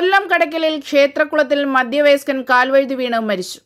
കൊല്ലം കടക്കലിൽ ക്ഷേത്രക്കുളത്തിൽ മധ്യവയസ്കൻ കാൽവഴുതി വീണ് മരിച്ചു.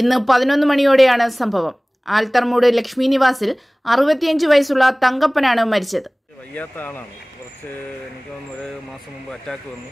ഇന്ന് പതിനൊന്ന് മണിയോടെയാണ് സംഭവം. ആൽത്തർമൂട് ലക്ഷ്മി നിവാസിൽ അറുപത്തിയഞ്ച് വയസ്സുള്ള തങ്കപ്പനാണ് മരിച്ചത്. വയ്യാത്ത ആളാണ്. കുറച്ച് എനിക്ക് ഒരു മാസം മുമ്പ് അറ്റാക്ക് വന്നു.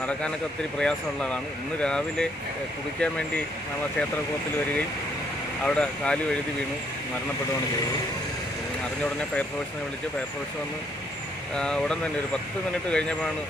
നടക്കാനൊക്കെ ഒത്തിരി പ്രയാസമുള്ള ആളാണ്. ഇന്ന് രാവിലെ കുടിക്കാൻ വേണ്ടി നമ്മളെ ക്ഷേത്രകുളത്തിൽ വരികയും അവിടെ കാൽ എഴുതി വീണു മരണപ്പെടുകയാണ് ചെയ്തത്. അറിഞ്ഞ ഉടനെ ഫയർഫോഴ്സിനെ വിളിച്ച് ഫയർഫോഴ്സ് വന്ന് ഉടൻ തന്നെ ഒരു പത്ത് മിനിറ്റ് കഴിഞ്ഞപ്പോഴാണ്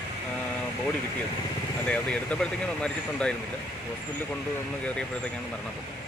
ബോഡി കിട്ടിയത്. അല്ലേ അത് എടുത്തപ്പോഴത്തേക്കും മരിച്ചിട്ടുണ്ടായിരുന്നില്ല. ഹോസ്പിറ്റലിൽ കൊണ്ടുവന്ന് കയറിയപ്പോഴത്തേക്കാണ് മരണപ്പെട്ടത്.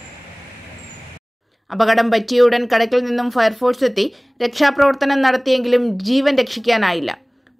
അപകടം പറ്റിയ ഉടൻ കടക്കിൽ നിന്നും ഫയർഫോഴ്സ് എത്തി രക്ഷാപ്രവർത്തനം നടത്തിയെങ്കിലും ജീവൻ രക്ഷിക്കാനായില്ല.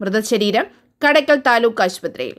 മൃതശരീരം കടക്കൽ താലൂക്ക് ആശുപത്രിയിൽ.